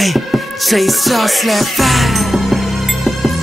Hey, J. Shaw slap five.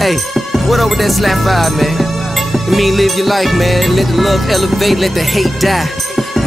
Hey, what up with that slap five, man? I mean, live your life, man. Let the love elevate, let the hate die.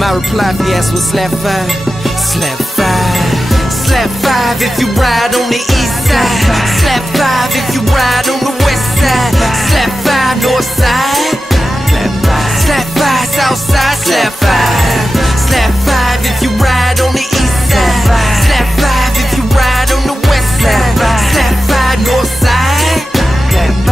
My reply if you ask was slap five. Slap five. Slap five if you ride on the east side. Slap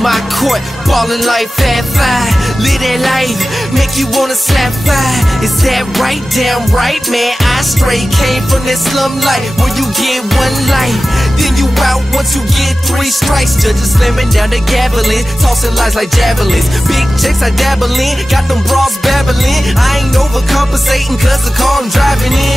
my court, ballin' like fat five. Live that life, make you wanna slap five. Is that right? Damn right, man. I straight came from that slum life where you get one life, then you out once you get three strikes. Judges slamming down the gavelin, tossing lies like javelins. Big checks I dabble in, got them bras babbling. I ain't overcompensating cause the car I'm driving in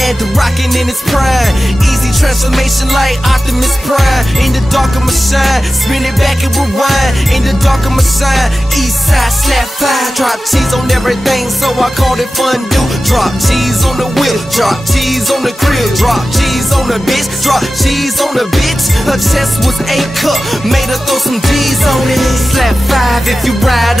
man to rocking in its prime. Easy transformation like Optimus Prime. In the dark my shine, spin it back and rewind. In the dark my shine, east side slap five. Drop cheese on everything, so I called it fondue. Drop cheese on the wheel, drop cheese on the grill, drop cheese on the bitch, drop cheese on the bitch. Her chest was A cup, made her throw some D's on it. Slap five if you ride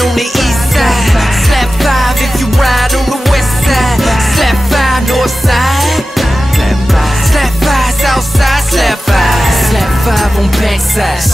on the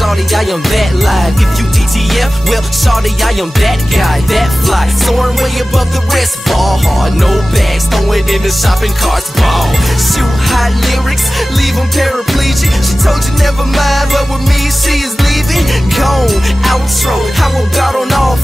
Shorty, I am that live. If you DTF, well, Shorty, I am that guy, that fly. Soaring way above the rest. Ball hard, no bags. Throw it in the shopping carts. Ball. Shoot hot lyrics, leave them paraplegic. She told you never mind, but with me, she is leaving. Gone. Outro. How about on all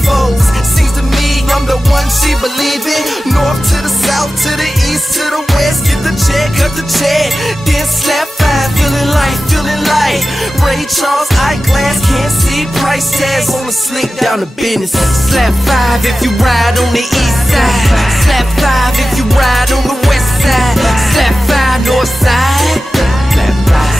west. Get the check. Then slap five. Feeling light, feeling light. Ray Charles, eyeglass, can't see price tags. Wanna slink down the business. Slap five if you ride on the east side. Slap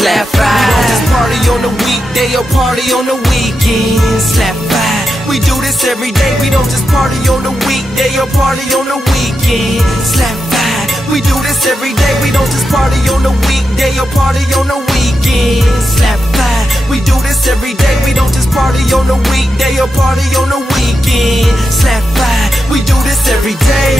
Slap five. We don't just party on the weekday or party on the weekend. Slap five. We do this every day. We don't just party on the weekday or party on the weekend. Slap five. We do this every day. We don't just party on the weekday or party on the weekend. Slap five. We do this every day. We don't just party on the weekday or party on the weekend. Slap five. We do this every day.